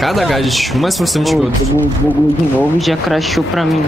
Cada gadget, um mais frustrante que o outro. bugou de novo e já crashou pra mim.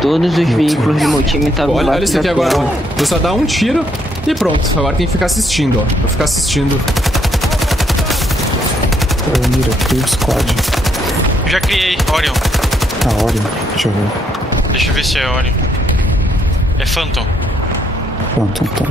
Todos os veículos do meu time estavam Olha, olha isso aqui agora. Você só dá um tiro e pronto. Agora tem que ficar assistindo, ó. Vou ficar assistindo. Ô, Mira, cria o squad. Já criei, Orion. A Orion, deixa eu ver. Deixa eu ver se é Orion. É Phantom. Pronto, então.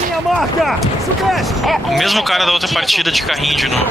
Minha marca! Sudeste! O mesmo cara da outra partida de carrinho de novo.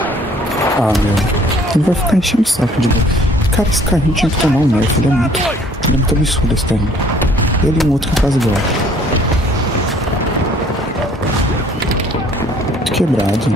Ah, meu. Ele vai ficar enchendo o saco de novo. Cara, esse carrinho tinha que tomar um nerf. Ele é muito. Ele é muito absurdo esse carrinho. Ele e um outro que quase igual. Muito quebrado.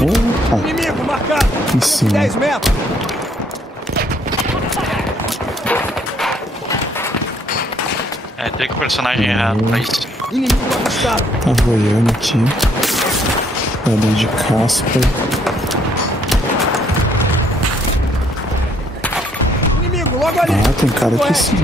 Opa, Inimigo marcado! em cima. 10 metros! É, tem que o personagem errado pra isso. Inimigo avistado! Tá voando aqui. Pedra de caspa. Inimigo logo ali! Ah, tem cara aqui sim.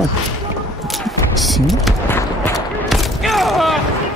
Ah, Sim.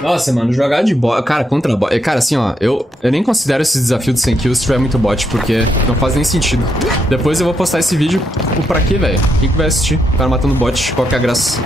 Nossa, mano, jogar de bot. Cara, contra bot. Cara, assim, ó, eu, eu nem considero esse desafio de 100 kills se tiver muito bot, porque não faz nem sentido. Depois eu vou postar esse vídeo. O pra quê, velho? Quem que vai assistir? O cara matando bot, qual que é a graça?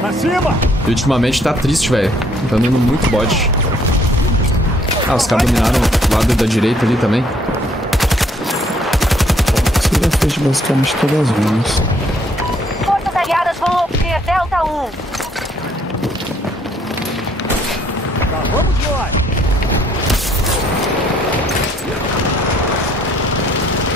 Pra cima! E ultimamente tá triste, velho. Tá dando muito bot. Ah, os caras dominaram o lado da direita ali também. Você já fez basicamente todas as runas. Forças aliadas vão obter Delta 1. Lá vamos nós!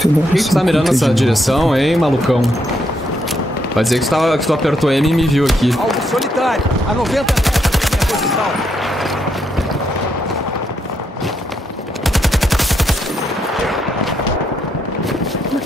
Por que, tu tá mirando nessa direção, hein, malucão? Vai dizer que tu, tava, que tu apertou M e me viu aqui. Alvo solitário! A 90 metros da minha posição!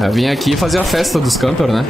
Eu vim aqui fazer a festa dos camper, né?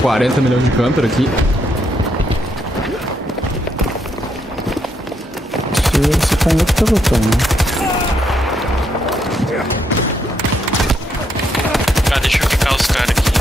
40 milhões de camper aqui. Você, você tá em outro pelotão, né? Ah, deixa eu ficar os caras aqui.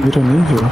Vira nível.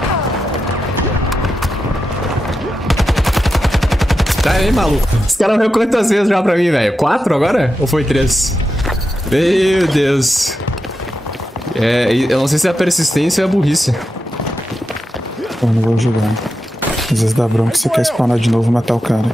Tá aí, maluco. Os caras morreram quantas vezes já pra mim, velho? Quatro agora? Ou foi três? Meu Deus. É, eu não sei se é a persistência ou a burrice. Eu não vou jogar. Às vezes dá bronca que você quer spawnar de novo e matar o cara.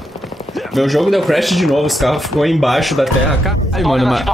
Meu jogo deu crash de novo, os carros ficou embaixo da terra. Caralho, mano, mas...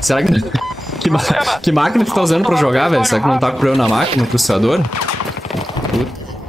Será que... que, ma- que máquina que tu tá usando pra jogar, velho? Será que não tá com problema na máquina, no processador?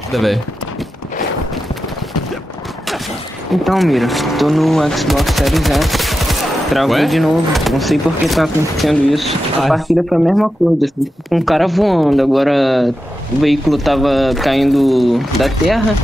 Puta, velho. Então, Mira, tô no Xbox Series S. Travou Ué? de novo. Não sei por que tá acontecendo isso. A Ai. partida foi a mesma coisa. assim, com Um cara voando, agora o veículo tava caindo da terra.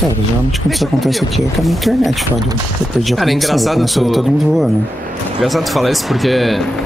Cara, geralmente quando isso acontece aqui é que a minha internet falhou. Eu perdi a Cara, é conexão, engraçado tu- todo mundo voando. Engraçado tu falar isso porque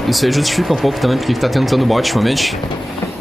isso aí justifica um pouco também porque que tá tentando bot ultimamente.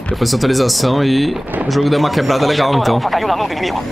Depois dessa atualização e o jogo deu uma quebrada legal, então. caiu na mão do inimigo!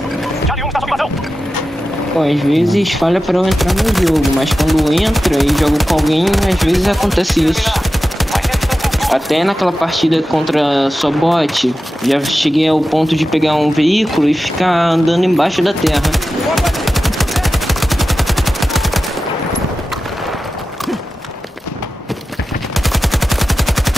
Charlie 1 está sob invasão! Bom, às vezes falha pra eu entrar no jogo, mas quando entra e jogo com alguém, às vezes acontece isso. Até naquela partida contra só bot, já cheguei ao ponto de pegar um veículo e ficar andando embaixo da terra.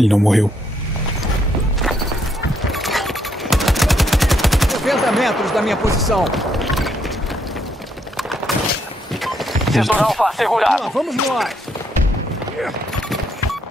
Ele não morreu. 90 metros da minha posição! Setor Alfa assegurado. Lá vamos nós!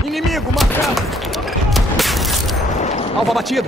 Inimigo marcado! Alvo abatido!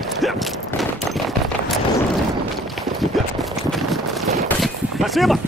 Pra cima!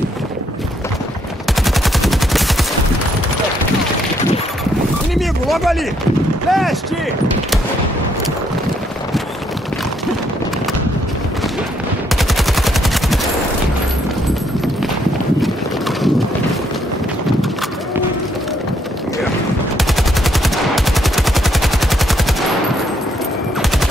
Inimigo logo ali! Leste!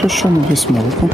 Deixa eu chamar esse maluco.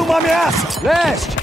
Uma ameaça! Leste!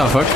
The fuck?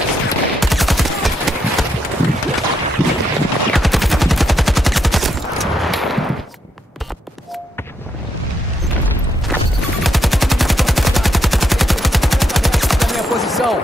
Minha posição!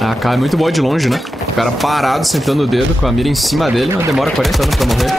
A AK é muito boa de longe, né? O cara parado, sentando o dedo com a mira em cima dele, mas demora 40 anos pra morrer.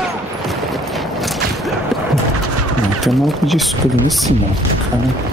Não, tem um maluco de escudo nesse mapa, cara.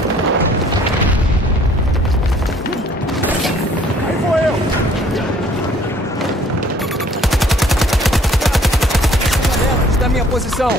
Posição!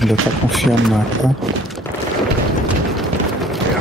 Ainda tá confiando na tá?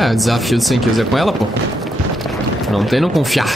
É, o desafio de 100 kills é com ela, pô. Não tem não confiar.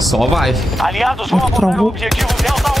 Só vai. Aliados vão abordar o objetivo Delta 1.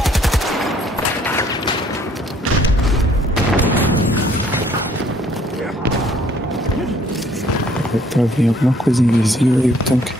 Eu travei alguma coisa invisível e o tanque.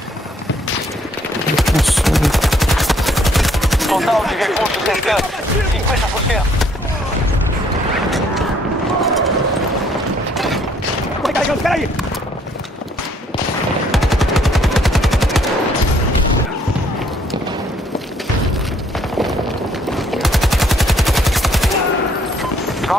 Total de recursos restantes: 50%.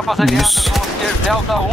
Tropas aliadas vão obter Delta 1.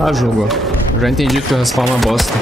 Ah, jogo. Eu já entendi que tu respawn é uma bosta.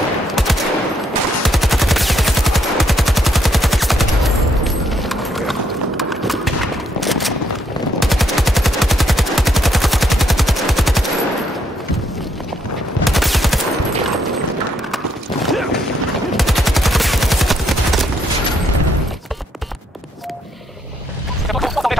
Vamos lá, sudeste!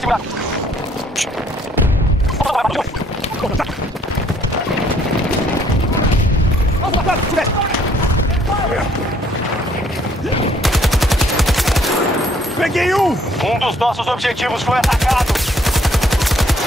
Peguei um! Um dos nossos objetivos foi atacado.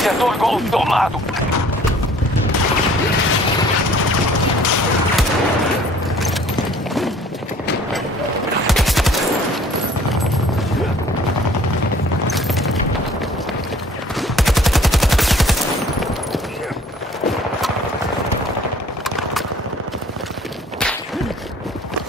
Setor Golf tomado.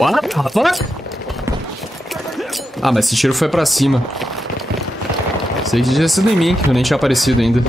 What the? Ah, mas esse tiro foi pra cima. Sei que tinha sido em mim, que eu nem tinha aparecido ainda.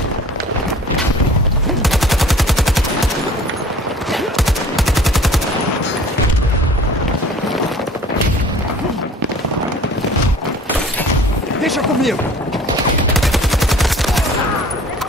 Deixa comigo!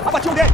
Abati um deles!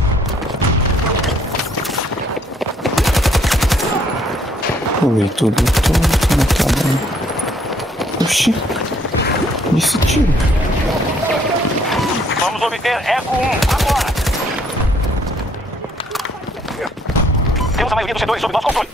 Pulei tudo, tô, tô matado. Oxi. E esse tiro? Vamos obter Eco 1 agora. Temos a maioria dos setores sob nosso controle.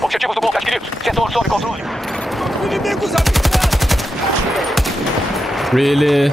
Objetivos do Golf adquiridos. Setor sob controle. Inimigos! Really?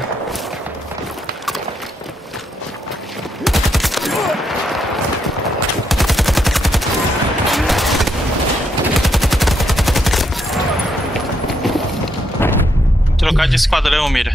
Trocar de esquadrão, Mira.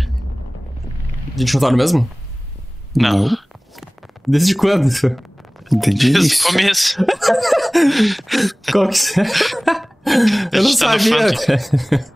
A gente não tá no mesmo? Não. Desde quando? Entendi Desde o começo. Qual que você... Eu não tá sabia, velho.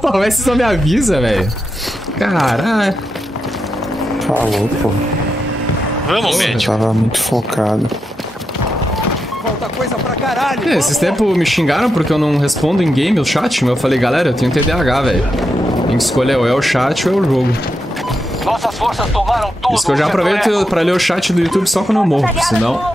Pô, mas você só me avisa, velho. Caralho. Falou, pô. Vamos, Porra. Eu médico. tava muito focado. Falta coisa pra caralho! É, esses tempos me xingaram porque eu não respondo em game o chat, mas eu falei, galera, eu tenho TDAH, velho. Tem que escolher ou é o chat ou é o jogo. Nossas forças tomaram todo Isso que eu já aproveito pra ler o chat do YouTube só quando eu morro, senão...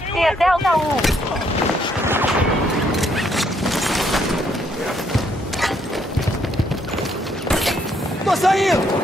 1. Tô saindo!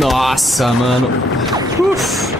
Nossa, mano. Uf.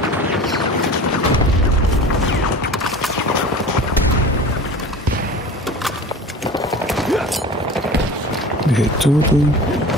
Errei tudo.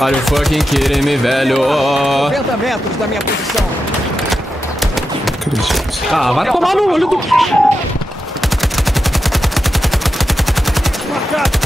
Are you fucking kidding me, velho? 90 metros da minha posição. Acredito. Ah, vai tomar no olho do... Marcado!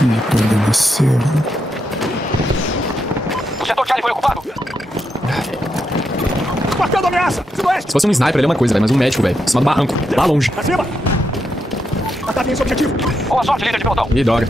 Ih, coordenação. O setor Charlie foi ocupado. Marcando ameaça! Sudoeste! Se fosse um sniper, ele é uma coisa, velho, mas um médico, velho. Em cima do barranco, lá longe. Acima! Ataque esse objetivo! Boa sorte, líder de pelotão. Ih, droga.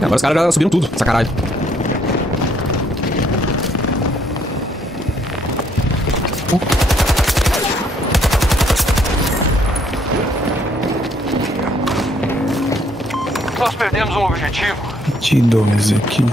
E agora os caras já subiram tudo, sacanagem. Nós perdemos um objetivo. De 12 aqui.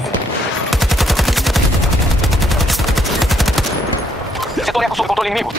Setor Eco sob controle inimigo.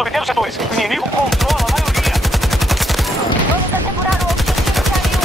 Obter os setores. O inimigo controla a maioria. Vamos assegurar o objetivo Charlie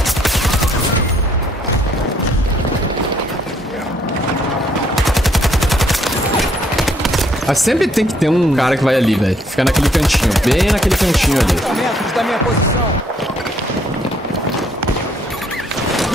1. Mas sempre tem que ter um cara que vai ali, velho. Fica naquele cantinho, bem naquele cantinho ali. 90 metros da minha posição.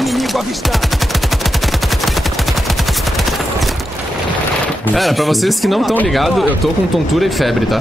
Inimigo avistado. Cara, pra vocês que não estão ligados, eu tô com tontura e febre, tá?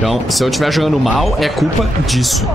Então, se eu estiver jogando mal, é culpa disso.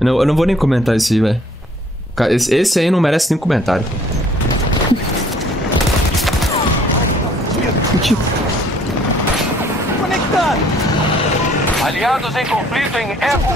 Não, eu não vou nem comentar esse aí, velho. Esse, esse aí não merece nem comentário. Conectado! Aliados em conflito em Eco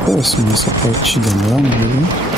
1. Próximo essa partida mesmo, viu?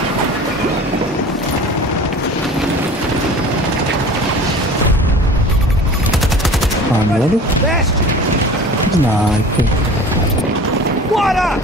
Ah, merda. Sniper. Bora!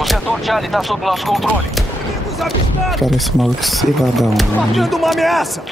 O setor Charlie está sob nosso controle. Inimigos avistados! Parece maluco, sei lá da onde. Marcando uma ameaça!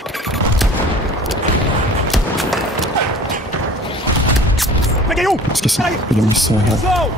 Peguei um! Esqueci, Peraí. peguei uma missão errada. Visão!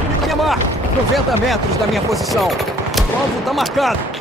Inimigo minha marca! 90 metros da minha posição. O alvo tá. Marcado!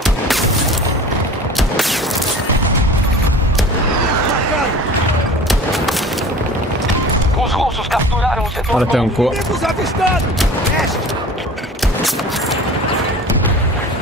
Os russos capturaram o setor Ora, tancou. Inimigos avistados! Leste!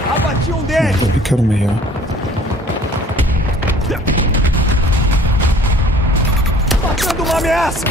Abati um deles! Eu vi que era o meio. Marcando uma ameaça!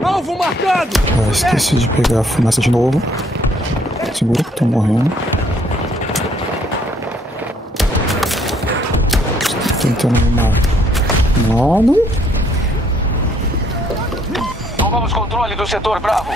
Alvo marcado! Ah, esqueci de pegar a fumaça de novo. Segura que tô morrendo. Tô tentando me matar. Nada. Tomamos controle do setor Bravo.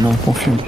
Não, confio.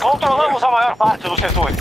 Controlamos a maior parte dos setores.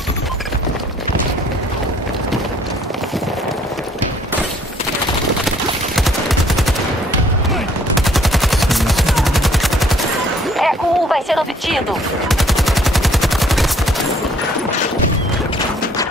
Eco 1 vai ser obtido.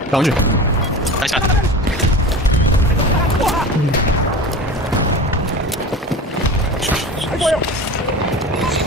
Tá onde? O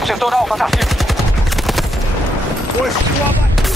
setor Alfa está vivo. Pois o abatido!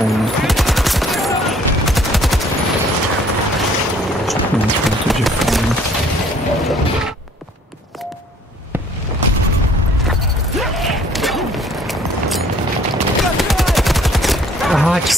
Um ponto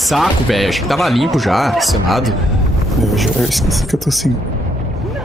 saco, velho. Achei que tava limpo já, selado. Eu, eu esqueci que eu tô sem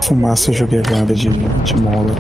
fumaça jogueada de, de mola.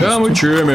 Vamos, time.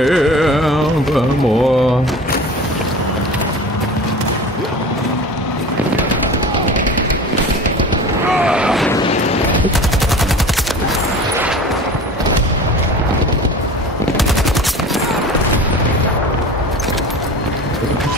Vamos.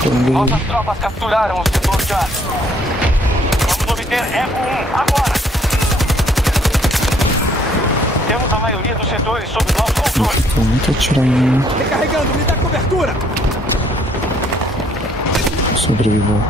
Então, Nossas tropas capturaram o setor de ar. Vamos obter Eco 1 agora. Temos a maioria dos setores sob nosso controle. tô muito mim. Recarregando, me dá cobertura! Sobreviveu.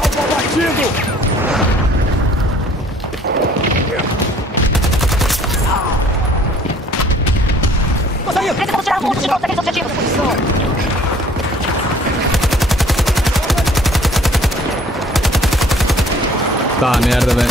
Alvo abatido! Tô saindo! Precisamos tirar pontos de volta daqueles objetivos. Tá, merda, velho.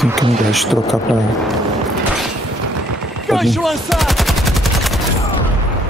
Tem que mudar de trocar pra. Gancho lançado!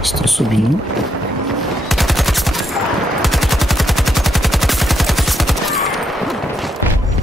Estou subindo.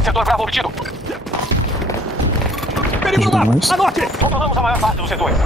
Setor Bravo obtido. Perigo lá! Anote! Controlamos a maior parte dos setores.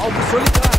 Alvo solitário!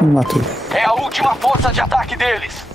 Me matei. É a última força de ataque deles.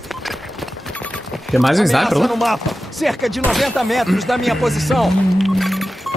Tem mais um sniper lá? no mapa! Cerca de 90 metros da minha posição!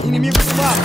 Inimigo no mapa!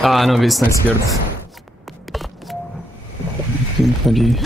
Cara. Ah, não vi isso na esquerda. Ali.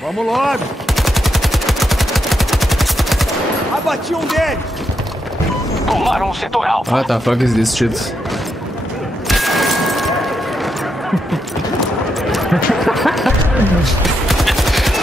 Vamos logo! Abati um deles! Tomaram o setor alfa. What the fuck is this shit?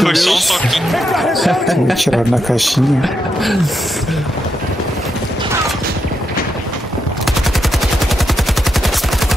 Foi só um toquinho. Vou tirar na caixinha.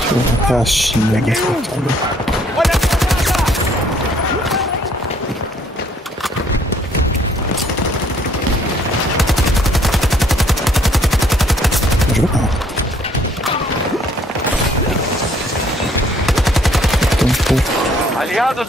Tirar na caixinha. Aliados.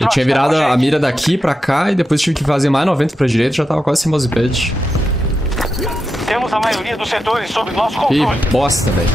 Eu tinha virado a mira daqui pra cá e depois tive que fazer mais 90 pra direita, já tava quase sem mousepad. Temos a maioria dos setores sob nosso Que controle. bosta, velho.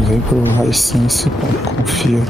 Vem pro High Sense, pô, confia.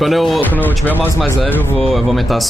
Quando eu, quando eu tiver o mouse mais leve, eu vou, eu vou aumentar a.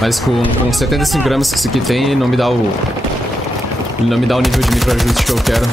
Mas com, com 75 gramas que isso aqui tem, não me dá o... Ele não me dá o nível de microajuste que eu quero.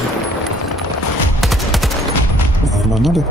Ah, mano, olha.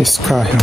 Esse carrinho.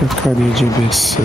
Porcaria de BC.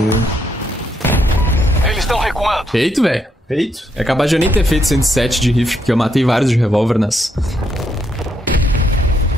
Eles estão recuando. Feito, velho. Feito. É capaz de eu nem ter feito 107 de rifle, porque eu matei vários de revólver nas...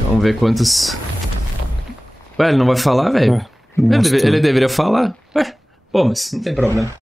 Vamos ver quantos... Ué, ele não vai falar, velho? Ué, Ele, deve- ele deveria falar. Ué, pô, mas não tem problema.